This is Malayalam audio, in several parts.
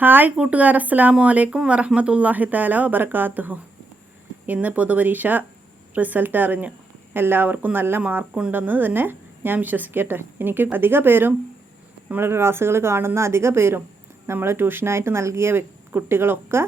ഹായ് കൂട്ടുകാർ അസ്സാമു അലൈക്കും വറഹമത്തല്ലാഹി താല വബർക്കാത്തുഹു ഇന്ന് പൊതുപരീക്ഷ റിസൾട്ട് അറിഞ്ഞു എല്ലാവർക്കും നല്ല മാർക്കുണ്ടെന്ന് തന്നെ ഞാൻ വിശ്വസിക്കട്ടെ. എനിക്ക് അധിക പേരും നമ്മുടെ ക്ലാസ്സുകൾ കാണുന്ന അധിക പേരും നമ്മൾ ട്യൂഷനായിട്ട് നൽകിയ കുട്ടികളൊക്കെ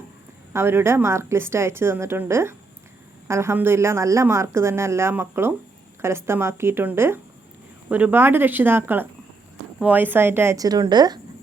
അവരുടെ മാർക്ക് ലിസ്റ്റ് അയച്ചു തന്നിട്ടുണ്ട്. അലഹമില്ല നല്ല മാർക്ക് തന്നെ എല്ലാ മക്കളും കരസ്ഥമാക്കിയിട്ടുണ്ട്. ഒരുപാട് രക്ഷിതാക്കൾ വോയിസ് ആയിട്ട് അയച്ചിട്ടുണ്ട്.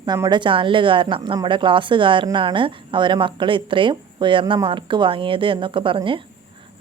നമ്മുടെ ചാനൽ കാരണം നമ്മുടെ ക്ലാസ് കാരണമാണ് അവരെ മക്കൾ ഇത്രയും ഉയർന്ന മാർക്ക് വാങ്ങിയത് എന്നൊക്കെ പറഞ്ഞ്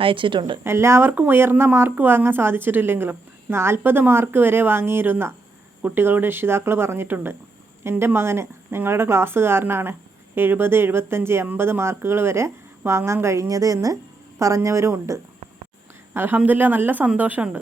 അയച്ചിട്ടുണ്ട്. എല്ലാവർക്കും ഉയർന്ന മാർക്ക് വാങ്ങാൻ സാധിച്ചിട്ടില്ലെങ്കിലും നാൽപ്പത് മാർക്ക് വരെ വാങ്ങിയിരുന്ന കുട്ടികളുടെ രക്ഷിതാക്കൾ പറഞ്ഞിട്ടുണ്ട്. എന്റെ മകന് നിങ്ങളുടെ ക്ലാസ് കാരണമാണ് എഴുപത് എഴുപത്തഞ്ച് എൺപത് മാർക്കുകൾ വരെ വാങ്ങാൻ കഴിഞ്ഞത് എന്ന് പറഞ്ഞവരും ഉണ്ട്. അലഹമില്ല നല്ല സന്തോഷമുണ്ട്.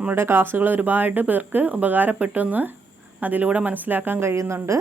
നമ്മുടെ ക്ലാസ്സുകൾ ഒരുപാട് പേർക്ക് ഉപകാരപ്പെട്ടെന്ന് അതിലൂടെ മനസ്സിലാക്കാൻ കഴിയുന്നുണ്ട്.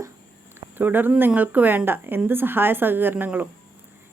തുടർന്ന് നിങ്ങൾക്ക് വേണ്ട എന്ത് സഹായ സഹകരണങ്ങളും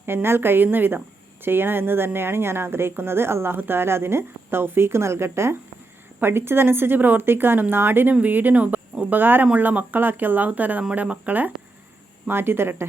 എന്നാൽ കഴിയുന്ന വിധം ചെയ്യണമെന്ന് തന്നെയാണ് ഞാൻ ആഗ്രഹിക്കുന്നത്. അള്ളാഹു താല അതിന് തൗഫീക്ക് നൽകട്ടെ. പഠിച്ചതനുസരിച്ച് പ്രവർത്തിക്കാനും നാടിനും വീടിനും ഉപ ഉപകാരമുള്ള മക്കളാക്കി അള്ളാഹു താല നമ്മുടെ മക്കളെ മാറ്റി തരട്ടെ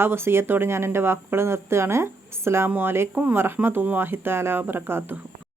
ആ വസീയത്തോടെ ഞാൻ എന്റെ വാക്കുകൾ നിർത്തുകയാണ്. അസ്സാം വലൈക്കും വറഹമത്തല്ലാഹി താല വാബർക്കാത്തുഹു